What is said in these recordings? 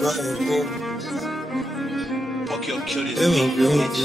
Fuck your kill this It bitch.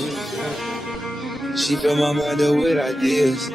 She fill my mind up with ideas.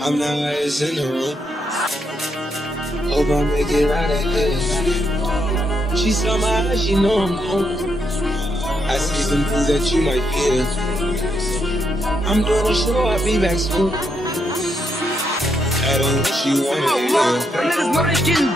I'm the highest in the room. Hope I make it out of here. She saw my eyes, she know I'm home. I see some things that you might fear. I'm doing a show, I'll be back soon. I don't know what you wanna hear.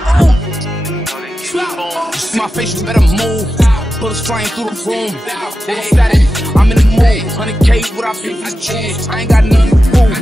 It's my face, you better move. Bullets flying through the room. They static, I'm in the mood. 100K without 50 I chase I ain't got nothing to prove.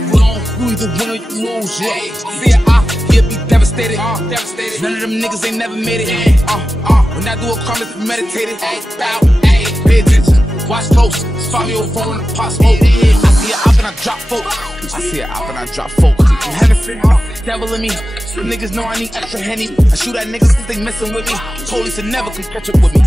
You either win or you lose. Yeah, see it, I, he'll be devastated. devastated. None of them niggas ain't never made it. Uh, uh, when I do a comment, meditated. Bow, pay attention. Watch close. Spot me old phone in the pot smoke. I see it up and I drop folk. I see it up and I drop folk. I'm sin, devil in me. Niggas know I need extra henny. I shoot at niggas cause they messing with me. Police will never can catch up with me.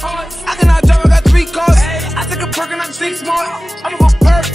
I cannot drive, I got three cars. I take a perk and I'm six more. I'm a perk.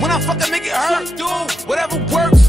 When I fuck, I make it hurt. Do whatever works.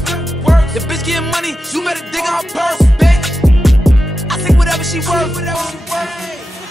The bitch getting money, you better dig in her purse, bitch. I take whatever she worth. Whatever she worth.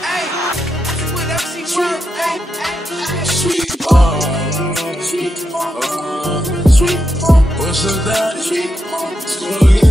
Hey, I take whatever she worth. Hey, hey. That? Sweet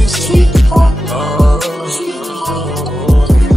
sweet heart,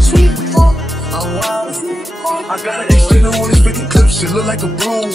sweet heart. I'm wild. I got an extender on these freaking clips, it look like a broom.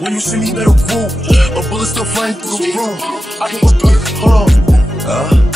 When you see me, better move. A bullet still flying through the room. I give a perk, hold on. Uh,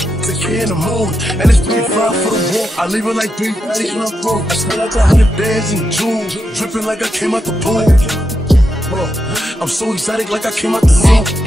kid in the mood, and it's pretty far for the room. I leave it like three bodies when I'm broke. I smell like a hundred bands in June, dripping like I came out the pool. I'm so exotic, like I came out the zoo.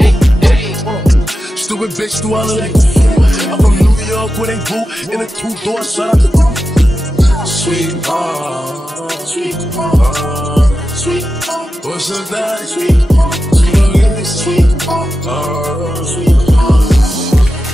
Stupid bitch, do I look like? I'm from New York, where they boo in a two door shut out the room. Sweetheart, sweetheart, sweetheart. What's up, that? Sweetheart, sweetheart, sweetheart,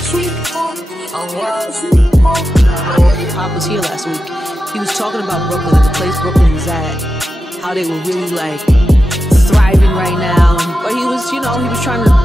sweetheart. I'm wild, sweetheart. Pop was here last week. He was talking about Brooklyn and the place Brooklyn was at, how they were really like thriving right now. But he was, you know, he was trying to pull people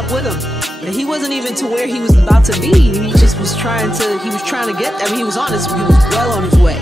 up with him. And he wasn't even to where he was about to be. He just was trying to. He was trying to get. I mean, he was on his. He was well on his way.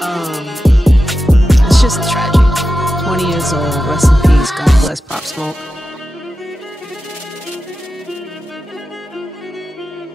Um, it's just tragic. Twenty years old. Rest in peace. God bless Pop Smoke.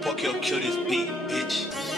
Fuck your this beat, bitch.